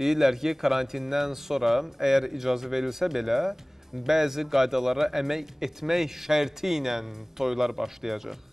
Deyirlər ki, karantindən sonra əgər icazə verilsə belə, bəzi qaydalara əmək etmək şərti ilə toylar başlayacaq.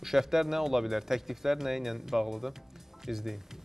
Bu şərtlər nə ola bilər? Təkliflər nə ilə bağlıdır? İzləyin.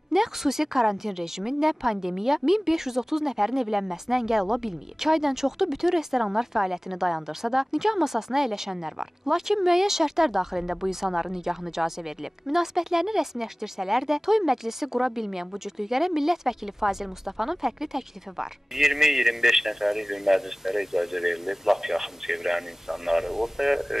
Nə xüsusi karantin rejimi, nə pandemiya 1530 nəfərin evlənməsinə əngəl ola bilməyib. 2 aydan çoxdur bütün restoranlar fəaliyyətini dayandırsa da, nikah masasına əyləşənlər var. Lakin müəyyən şərtlər daxilində bu insanların nikahına icazə verilib. Münasibətlərini rəsmiləşdirsələr də, toy məclisi qura bilməyən bu cütlüklərə millət vəkili Fazil Mustafanın fərqli təklifi var. 20-25 nəfərlik bir məclislərə icazə verilib, lap yaxın çevrənin insanları. Orada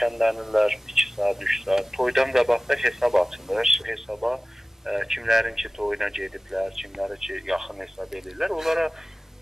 şənlənirlər 2 saat, 3 saat. Toydan qabaq da hesab açılır. Hesaba kimlərin ki toyuna gediblər, kimləri ki yaxın hesab edirlər, onlara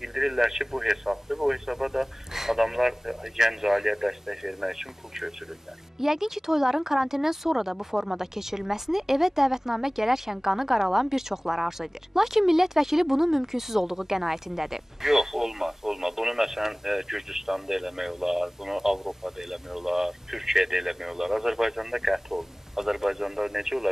bildirirlər ki, bu hesabdır. Bu hesaba da adamlar gənc ailəyə dəstək vermək üçün pul köçürürlər. Yəqin ki, toyların karantindən sonra da bu formada keçirilməsini evə dəvətnamə gələrkən qanı qaralan bir çoxları arzu edir. Lakin millət vəkili bunun mümkünsüz olduğu qənaətindədir. Yox, olmaz, olmaz. Bunu məsələn Gürcüstanda eləmək olar, bunu Avropada eləmək olar, Türkiyədə eləmək olar. Azərbaycanda qəti olmaz. Azərbaycanda necə ola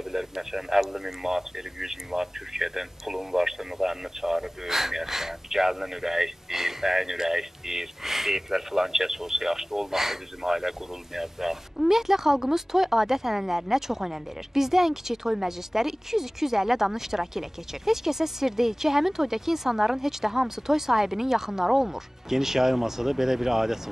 bilər? Məsələn, 50 min manat verib 100 min manat Türkiyədən pulun varsa, müğənni çağırıb öyrənməyəsən. Gəlinin ürəyi istəyir, bəyin ürəyi istəyir. Deyiblər filan kəs olsa yaxşı olmasa bizim ailə qurulmayacaq. Ümumiyyətlə xalqımız toy adət-ənənələrinə çox önəm verir. Bizdə ən kiçik toy məclisləri 200-250 adamın iştirakı ilə keçir. Heç kəsə sirr deyil ki, həmin toydakı insanların heç də hamısı toy sahibinin yaxınları olmur. Geniş yayılmasa da belə bir adət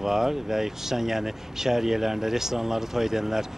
var və xüsusən yəni şəhər yerlərində restoranlarda toy edənlər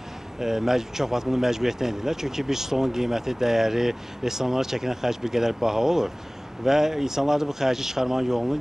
çox vaxt bunu məcburiyyətdən edirlər. Çünki bir stolun qiyməti, dəyəri, restoranlara çəkilən xərc bir qədər baha olur və insanlar da bu xərci çıxarmanın yolunu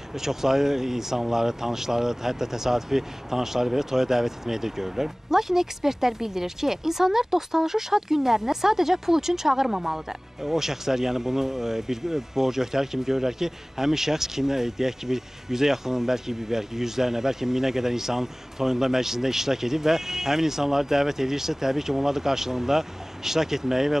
çoxsaylı insanları, tanışları, hətta təsadüfi tanışları belə toya dəvət etməyi də görürlər. Lakin ekspertlər bildirir ki, insanlar dost-tanışı şad günlərinə sadəcə pul üçün çağırmamalıdır. O şəxslər yəni bunu e, bir borc öhdəri kimi görürlər ki, həmin şəxs kimi deyək ki, bir 100-ə yaxın, bəlkə bir bəlkə yüzlərlə, bəlkə minə qədər insanın toyunda, məclisində iştirak edib və həmin insanları dəvət edirsə, təbii ki, onlar da qarşılığında iştirak etməyi və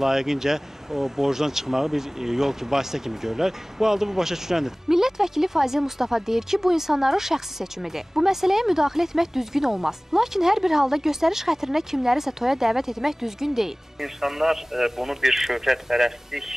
layiqincə o borcdan çıxmağı bir e, yol kimi, vasitə kimi görürlər. Bu halda bu başa düşüləndir. Millət vəkili Fazil Mustafa deyir ki, bu insanların şəxsi seçimidir. Bu məsələyə müdaxilə etmək düzgün olmaz. Lakin hər bir halda göstəriş xətrinə kimlərisə toya dəvət etmək düzgün deyil. İnsanlar ə, bunu bir şöhrətpərəstlik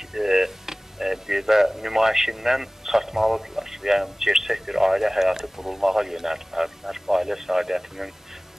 və nümayişindən çıxartmalıdırlar. Yəni gerçək bir ailə həyatı qurulmağa yönəltməlidirlər. Ailə saadətinin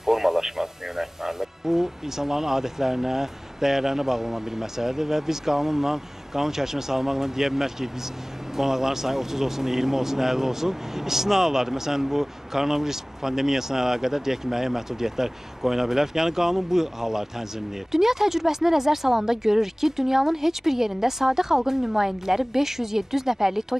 formalaşmasına yönəltməlidirlər. Bu insanların adətlərinə, dəyərlərinə bağlanan bir məsələdir və biz qanunla, qanun çərçivəsinə salmaqla deyə bilmərik ki, biz qonaqların sayı 30 olsun, 20 olsun, 50 olsun. İstisna hallardır. Məsələn, bu koronavirus pandemiyasına əlaqədar deyək ki, müəyyən məhdudiyyətlər qoyula bilər. Yəni qanun bu halları tənzimləyir. Dünya təcrübəsinə nəzər salanda görürük ki, dünyanın heç bir yerində sadə xalqın nümayəndələri 500-700 nəfərlik toy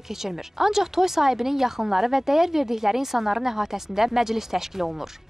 keçirmir. Ancaq toy sahibinin yaxınları və dəyər verdikləri insanların əhatəsində məclis təşkil olunur.